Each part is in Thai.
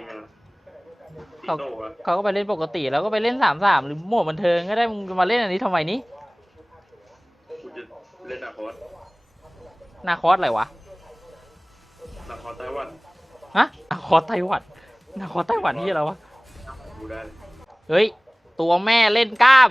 มอะเขาติโต้อะเขาก็ไปเล่นปกติแล้วก็ไปเล่นสามสามหรือโหมดบันเทิงก็ได้มึงจะมาเล่นอันนี้ทำไมนี้กูจะเล่นนาคอสนาคอสอะไรวะนาคอสไต้หวันฮะนาคอสไต้หวันนาคอสไต้หวันที่อะไรวะดูได้เลยเฮ้ย ตัวแม่เล่นกล้าม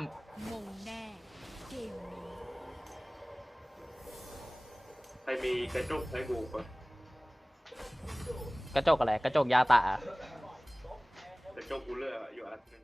มงแน่เกมนี้ใครมีกระจกใช้กูปะ กระจกอะไร กระจกยาตะอะกระจกกูเลือกอยู่อันหนึง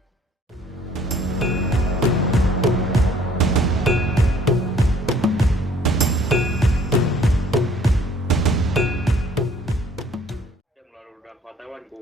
เดี๋ยวรอดูนาคอสไต้หวันกู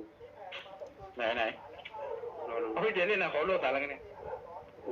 ไหนไหนรอดูเอาพี่เจนนี่นะขอโลดสารแล้วกันเนี่ยกู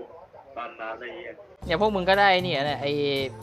ตานน้ำอะไรเงี้ยเนี่ยพวกมึงก็ได้เนี่ยเนี่ยไอ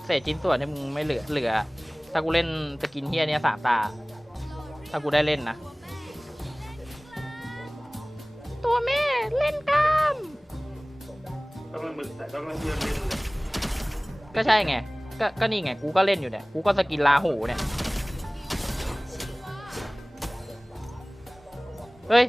เศษชิ้นส่วนที่มึงไม่เหลือเหลือ ถ้ากูเล่นสกินเฮียเนี่ยสามตา ถ้ากูได้เล่นนะ ตัวแม่เล่นกล้ามต้องมามึกแต่ต้องมาเพื่อนเล่นเลยก็ใช่ไง ก็ก็นี่ไง กูก็เล่นอยู่เนี่ย กูก็สกินลาหูเนี่ย เฮ้ย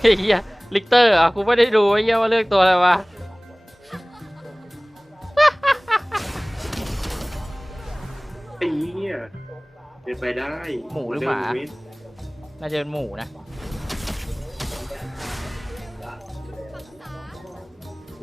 เฮ้ยเฮียลิกเตอร์อะกูไม่ได้ดูไอ้เฮียว่าเลือกตัวอะไรวะ ไปได้หมูหรือหมา เดินวิทน่าจะเป็นหมูนะ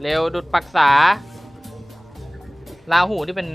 เร็วดุดปักษาลาหูที่เป็น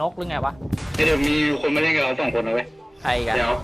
นกหรือไงวะเดี๋ยวมีคนมาเล่นกับเราสองคนนะเว้ยใครกันเดี๋ยว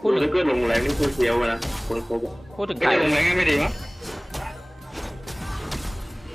พูดถึงถ้าเกิดลงแรงนี่คือเฟี้ยวนะคนโคบพูดถึงไม่ใครได้ลงแรงกันไม่ดีมั้ง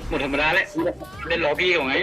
หมดธรรมดาแล้วเล่นรอพี่ของไง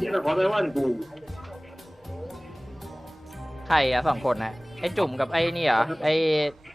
นี่นะเพราะไต้หวันกูใครอะสองคนนะไอจุ่มกับไอนี่เหรอไอ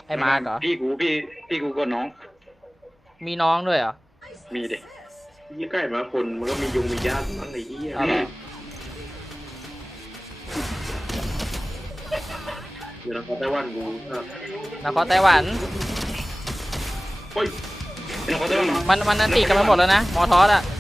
ไอมาร์กเหรอพี่กูพี่พี่กูก็น้อง มีน้องด้วยเหรอมีเด็กยี่ใกล้มาคนมันก็มียุงมีญาติมั้งไอ้เหี้ยเอาเหรอเดี๋ยวนะเพราะไต้หวันกูอะนครไต้หวันโอ้ยเป็นคนเต้นมามันมันนันติกันมาหมดแล้วนะมอทอสอะเ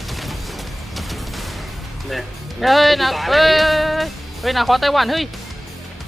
นี่ยเฮ้ยนะเฮ้ยเฮ้ยเฮ้ยเฮ้ยนาคอสไต้หวันเฮ้ย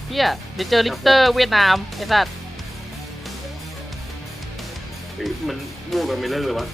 เฮียเดี๋ยวเจอลิกเตอร์เวียดนามไอ้สัตว์เฮ้ยมันมั่วกันไม่เลิกเลยวะ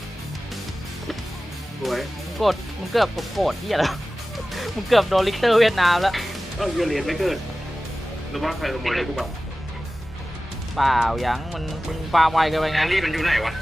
สวยมึงกดมึงเกือบโกรธเฮียแล้วมึงเกือบโดนลิกเตอร์เวียดนามแล้วเอ้าเหี้ยเรียนไม่เกิดหรือว่าใครขโมยอะไรกูแบบเปล่ายังมันมึงฟาร์มไวเกินไปไงงานรีบมันอยู่ไหนวะ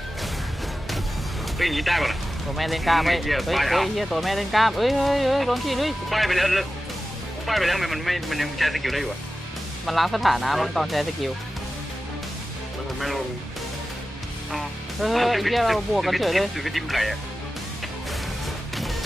เป็นอย่างนี้ได้ป่ะล่ะ ตัวแม่เล่นกล้ามเฮ้ยเหี้ยเฮ้ยไปเฮ้เอายเฮียตัวแม่เล่นกล้ามเฮ้ยเฮ้ยเฮ้ยโดนขี้เฮ้ยกูป้ายไปแล้วเลยกูป้ายไปแล้วทำไมมันไม่ มันยังใช้สกิลได้อยู่อะมันล้างสถานะมันตอนใช้สกิลมันทำให้ลงอ๋อเฮ้ยเฮ้ยเฮียเราบวกกันเฉยเลยถือเป็นจิ้มไข่อะ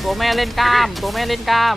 ตัวแม่เล่นกล้าม ตัวแม่เล่นกล้าม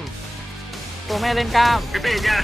ตัวแม่เล่นกล้ามเป๊ะๆเนี่ย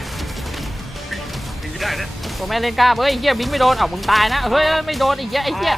อย่างนี้ได้นะตัวแม่เล่นกล้ามเฮ้ยไอ้เฮียบิงไม่โดนเอ้ามึงตายนะ เฮ้ยเฮ้ยไม่โดนไอ้เฮียไอ้เฮีย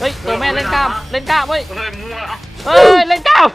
เฮ้ยตัวแม่เล่นกล้าม เล่นกล้ามเฮ้ย เฮ้ยมั่วเอ้าเฮ้ย เล่นกล้าม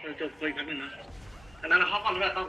เออจบเลยกันหนึ่งนะอันนั้นเขาก่อนเลยต้อง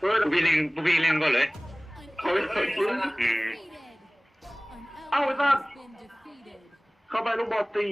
เฮ้ยปูพี่เล่นปูพี่เล่นก่อนเลยเขาไม่เคยยิงอืมเอ้าไอ้สัสเข้าไปลูกบอลตี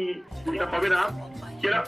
แต่ขอไปน้ำเชี่ยแล้ว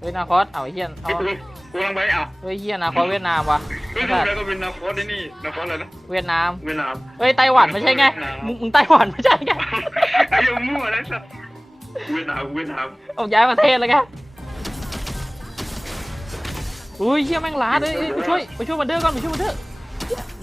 เฮ้ยนาคอสเอาไอ้เฮียเอาไอ้ตัวกูกำลังไปเอาเฮ้ยเฮียนาคอสเวียดนามวะ เฮ้ยดูแล้วก็เป็นนาคอสได้นี่นาคอสอะไรนะเวียดนาม เวียดนามเฮ้ยไต้หวันไม่ใช่ไง มึงมึงไต้หวันไม่ใช่ไงไอ้ยังมั่วนะสัสเวียดนามเวียดนามเอาย้ายประเทศเลยไงอุ้ยเฮียแม่งล้าดเลยเอ้ยไปช่วยไปช่วยวันเดอร์ก่อนไปช่วยวันเดอร์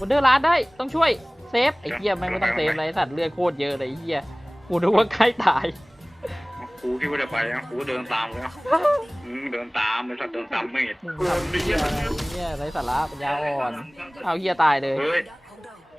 วันเดอร์ล้าดได้ต้องช่วยเซฟไอ้เฮียแม่งไม่ต้องเซฟเลยไอ้สัตว์เลือดโคตรเยอะเลยไอ้เฮียกูนึกว่าใกล้ตาย กูคิดว่าจะไปอะกูเดินตามเลยอะอืมเดินตามเลยสัตว์เดินตามไม่เห็นมึงทำเฮียอะไรเฮียไรสาระปัญญาอ่อน เอาเฮียตายเลย เฮ้ย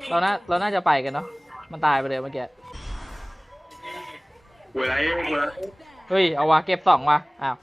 เราน่าเราน่าจะไปกันเนาะ มันตายไปเลยเมื่อกี้หวยไรหวยไรเฮ้ย เอาวะเก็บสองวะอ้าว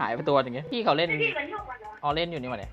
หายไปตัวอย่างเงี้ย พี่เขาเล่นเอาเล่นอยู่นี่มาเนี่ย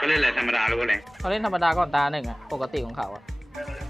ก็เล่นอะไรธรรมดาหรือว่าอะไรเขาเล่นธรรมดาก่อนตาหนึ่งอะปกติของเขาอะโ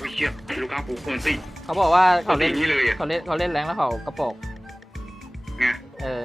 อ้ยเชี่ยลูกค้ากูคนสิเขาบอกว่าเขาเขาเล่เล่นนนี้เลยอะเขาเล่นเขาเล่นแรงแล้วเขากระโปรงไงเออ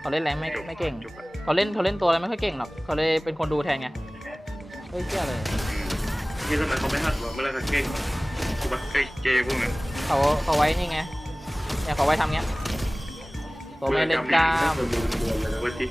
เขาเล่นแรงไม่ไม่เก่งจบอะเขาเล่นเขาเล่นตัวอะไรไม่ค่อยเก่งหรอกเขาเลยเป็นคนดูแทนไงเฮ้ยเชี่ยเลยที่ทำไมเขาไม่หัดวะเมื่อไรกันเก่งกูแบบเฮ้ยเจพวกนั้นเขาเขาไว้นี่ไงเนี่ยเขาไว้ทำเงี้ยตัวแม่เล่นกล้ามตัวมึงตัวเลยนะเว่าที่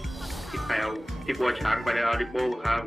ที่แปลวที่กลัวช้างไปแล้วเอาริโป้ข้าม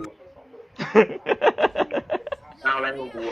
เอาอะไรของกู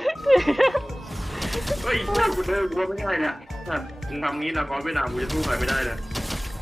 เฮ้ยกูเดินกูว่าไม่ได้เนี่ยถ้ามึงทำงี้นะครเวียดนามกูจะสู้ใครไม่ได้เลย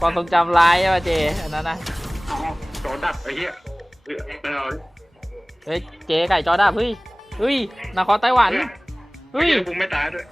ความทรงจำร้ายใช่ป่ะเจอันนั้นนะจอดับไอ้เหี้ยเฮ้ยไม่เอาดิเฮ้ยเจไก่จอดับเฮ้ยเฮ้ยนาคอไต้หวันเฮ้ยเฮ้ยกูไม่ตายด้วย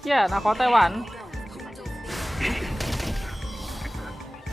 เฮียนาคอไต้หวัน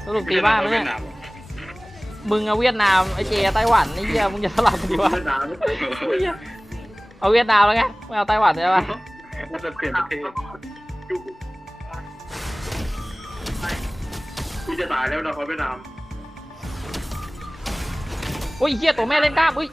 สรุปตีบ้านไหมเนี่ยมึงเอาเวียดนามไอเจไต้หวันไอเหี้ยมึงจะสลับกันดีวะ เวียดนามเนี่ยเหี้ยเอาเวียดนามแล้วไงไม่เอาไต้หวันใช่ปะมันจะเปลี่ยนประเทศกูจะตายแล้วนะครเวียดนามโอ้ยเหี้ยตัวแม่เล่นกล้ามอุ้ย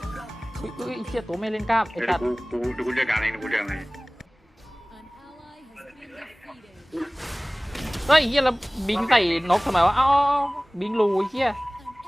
อุ้ยอุ้ยเหี้ยตัวแม่เล่นกล้ามไอ้เดี๋ยวสัตว์กูกูดูกูจัดการเองกูจัดการเอง An ally has been defeated. เฮ้ยเหี้ยแล้วบิงใส่นกทำไมวะเอ้าเอาเอาบิงรูไอ้เหี้ย An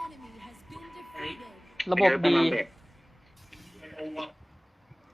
enemy has been defeated. ระบบดี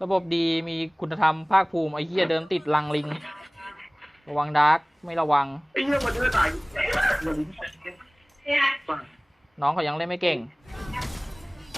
ระบบดีมีคุณธรรมภาคภูมิไอ้เหี้ยเดินติดลังลิง ระวังดาร์กไม่ระวัง ไอ้เหี้ยมันจะตายมันป่ะน้องเขายังเล่นไม่เก่ง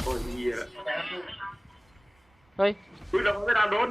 โอ้ยเหี้ยเฮ้ยเฮ้ยเราครเวียดนามโดน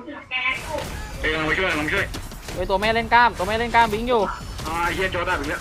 เฮ้ยลองมาช่วยลองมาช่วยเฮ้ยตัวแม่เล่นกล้ามตัวแม่เล่นกล้ามบิงอยู่อ่าเหี้ยจอดับอีกแล้ว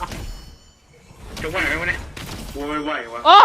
จุ๊บไหวไหมวะเนี่ยกูไม่ไหววะโอ้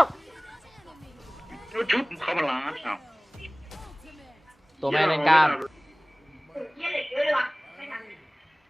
ชุบเข้ามาล้างอ้าว ตัวแม่เล่นกล้าม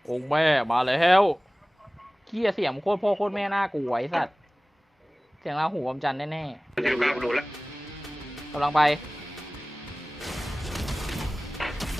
องค์แม่มาแล้วเคียเสียงโคตรพ่อโคตรแม่น่ากลัวไอ้สัตว์เสียงลาหูอมจันทร์แน่เดี๋ยวก้าวกระโดดแล้วๆกำลังไป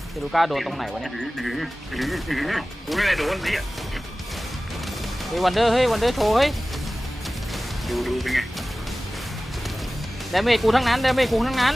เจลูก้าโดนตรงไหนวะเนี่ยกูไม่ได้โดนนี่เฮ้ยวันเดอร์เฮ้ยวันเดอร์โชว์เฮ้ยดูดูเป็นไงเดเมจกูทั้งนั้นเดเมจกูทั้งนั้น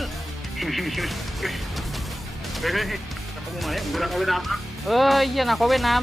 เฮ้ยเฮ้ยเฮ้ยเขามาแล้วกูเราครเวียดนามเอ้ยเฮียนาคอเวียดนาม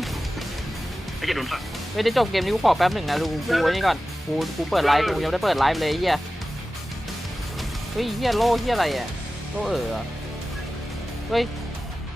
ไอ้เจ้าโดนสักเฮ้ยได้จบเกมนี้กูขอแป๊บหนึ่งนะดูกูไว้นี่ก่อนกูกูเปิดไลฟ์กูยังไม่ได้เปิดไลฟ์เลยไอ้เฮียเฮ้ยเฮียโล่เฮียอะไรอะโล่เออเหรอเฮ้ย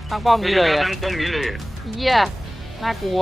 ตั้งป้อมนี้เลยอะตั้งป้อมนี้เลยเฮียน่ากลัว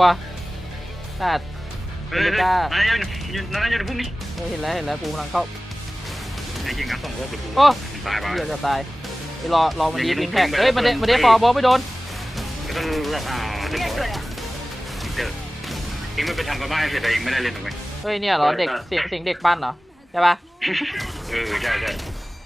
สัตว์เฮ้ยนายยืนนายยืนพวกนี้เฮ้ยเห็นแล้วเห็นแล้วกูกำลังเข้าไอ้ยิงงัดสองรอบไปกูโอ้ตายไปเฮียจะตาย รอรอมันดีฟินแท็กเฮ้ยมันเดมันเดฟอร์บอลไม่โดนก็ต้องรอบอ่าเดี๋ยวเจอเองไม่ไปทำกับบ้านเสร็จแต่เองไม่ได้เล่นหรอกไหมเฮ้ยเนี่ยเหรอเด็กเสียงเสียงเด็กปั้นเหรอใช่ปะเออใช่ใช่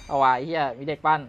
เอาวะไอ้เฮียมีเด็กปั้น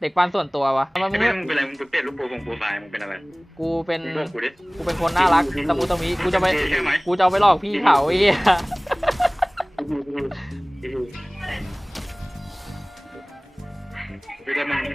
เด็กปั้นส่วนตัววะทำไมมึไม่งมึงเป็นอะไรมึงเป็นเป็ดลูกโป่งโปรไฟล์มึงเป็นอะไรกูเป็นบอกกูดิกูเป็นคนน่ารักตะมูตะมีกูจะไปใช่ไหมกูจะเอาไปหลอกพี่เขาไอ้เหี้ย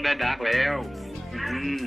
ไม่ได้มึงได้ดาร์กแล้ว อืม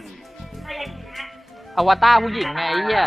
อวตารผู้หญิงไงไอ้เหี้ย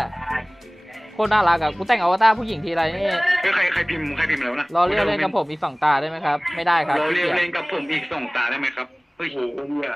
โคตรน่ารักอะกูแต่งอวตารผู้หญิงทีไรนี่เฮ้ยใครใครพิมพ์ใครพิมพ์แล้วนะรอเรียวเล่นกับผมอีกสองตาได้ไหมครับ ไม่ได้ครับรอขี้เรียวเกียจเล่นกับผมอีกสองตาได้ไหมครับเฮ้ยโอ้โหเหี้ย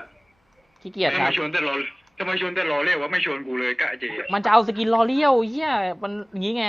ขี้เกียจคทำรัไมบชวนแต่รอทำไมชวนแต่รอเรียกว่าไม่ชวนกูเลยกะเจมันจะเอาสกินรอเลี้ยวไอ้เหี้ยมันอย่างงี้ไง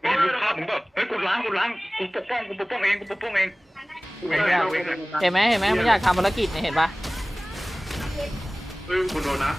ไม่รู้ภาพมึงแบบเฮ้ยกูล้างกูล้างกูปกป้องกูปกป้องเองกูปกป้องเอง กูไม่ได้เอาเองอะเห็นไหมเห็นไหมมันอยากทำภารกิจเนี่ยเห็นปะเฮ้ยคุณโดนนะ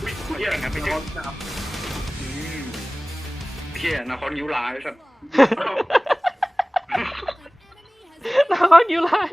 อุ้ยเหี้ยครับไม่ใช่อืมเฮียนาคอนยิ้วลายสัตว์แล้วก็ยิ้วไลาย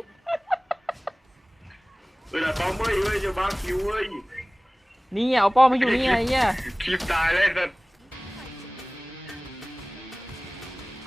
เวลาป้อมเว้ยเว้ยจะบ้าคิวเว้ยนี่เอาป้อมมาอยู่นี่ไงไอ้เหี้ยคลิปตายเลยสัตว์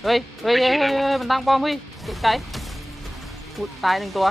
เฮ้ย เฮ้ยเฮ้ยเฮ้ยเฮ้ยมันตั้งป้อมเฮ้ยไกลๆกูตายหนึ่งตัว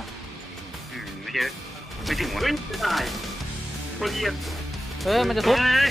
อืมไม่ใช่ไม่ถึงวะเฮ้ยไม่ได้คนเหี้ยเฮ้ย มันจะทุบ เฮ้ย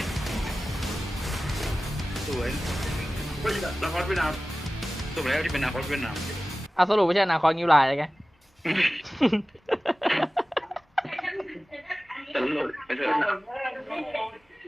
สวยเฮ้ยละครเวียดนามสวยแล้วที่เป็นนาคอนเวียดนามอะสรุปไม่ใช่อนาคอนยิ้วไลายเลยไงตลกไปเถอะ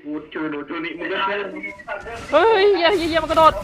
กูจูหนูจูนี่มึงก็ใช่เฮ้ยเหี้ยเหี้ยเหี้ยมันกระโดด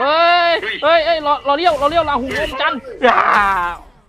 เฮ้ยเฮ้ยเฮ้ยรอรอเลี้ยวรอเลี้ยวลาหูอมจันทร์อ่า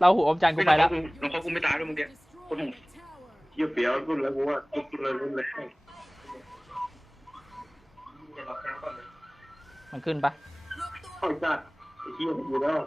ลาหูอมจันทร์กูไปแล้วน้องเขากูไม่ตายด้วยเมื่อกี้คนหงเหี้ยเปียวรุ่นแล้วกูว่ารุ่นเลยรุ่นเลยมันขึ้นปะเข้าจัดไอ้เหี้ยอยู่แล้ว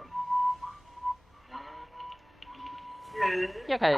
เหี้ยใคร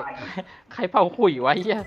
ใครเป่าขุยวะเหี้ย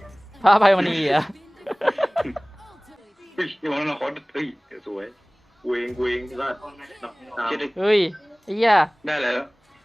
พระอภัยมณีเหรอะ เฮ้ยไอ้วันนั้นเราขอเฮ้ยเดี๋ยวสวย กูเองกูเองก็ตามเช็ดได้เฮ้ยไอ้เหี้ยได้แล้ว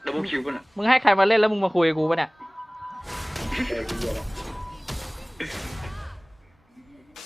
ดับเบิลคิวป่ะน่ะมึงให้ใครมาเล่นแล้วมึงมาคุยกับกูปะเนี่ยเออกูเหี้ยแล้ว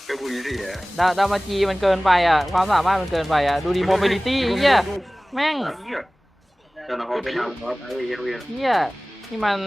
ไปคุยสิอะดาดามาจีมันเกินไปอะ ความสามารถมันเกินไปอะ ดูดีโมบิลิตี้เหี้ยแม่งเหี้ยเจ้าหน้าที่ไปนำครับไอ้เหี้ยเหี้ยเหี้ยนี่มัน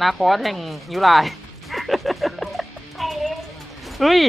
นาคอสแห่งนิวไลน์เฮ้ย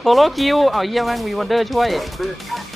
โซโลคิว เอาเหี้ยแม่งมีวันเดอร์ช่วยเ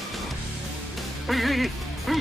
ฮ้ยเฮ้ยเฮ้ย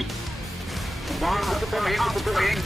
ว้าวปกป้องเองปกป้องเอง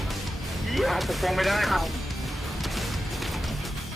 เอาปกป้องไม่ได้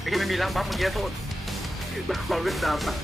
ไอ้ที่ไม่มีล้างบัฟเมื่อกี้โทษนครเวียดามอะ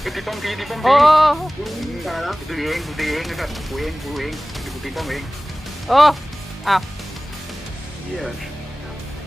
ไปตีป้อมทีตีป้อมโอ้ทีตายแล้วกูตีเองกูตีเองนะครับกูเองกูเองกูตีป้อมเองโอ้อ้าวเหี้ย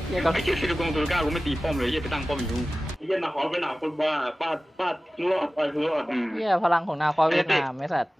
เหี้ยก่อนไอ้เจ้าสิลูกกงตัวก้ากูไม่ตีป้อมเลยเหี้ยไปตั้งป้อมอยู่ เหี้ยนครเวียดนามคนบ้าป้าดป้าดรอดไปรอดอืม เหี้ยพลังของนาคอสเวียดนามไม่สัตว์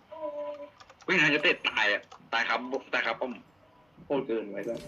เฮ้ยนายจะเตะตายอะตายครับตายครับป้อมโคตรเกินไปแล้ว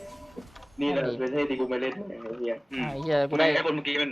นี่แหละประเทศที่กูไม่เล่นไอ้เหี้ยอืมไอ้เหี้ยกูกูได้ได้ ไอ้คนเมื่อกี้มัน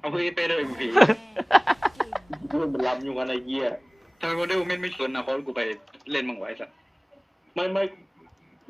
เอาเพื่อเป้เลยผีกูมันล้ำอยู่กันไอ้เหี้ยทำไมวันเดอร์ไม่ไม่สนนะเพราะกูไปเล่นมังไว้สัตว์ไม่ไม่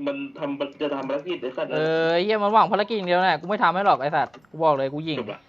มันทำจะทำภารกิจไอ้สัตว์เออไอ้เหี้ยมันหวังภารกิจอย่างเดียวแหละกูไม่ทำให้หรอกไอ้สัตว์กูบอกเลยกูยิงจบละ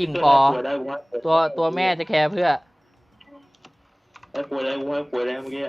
ยิงพอได้กูว่าตัวตัวแม่จะแคร์เพื่อไอ้ป่วยได้กูให้ป่วยได้เมื่อกี้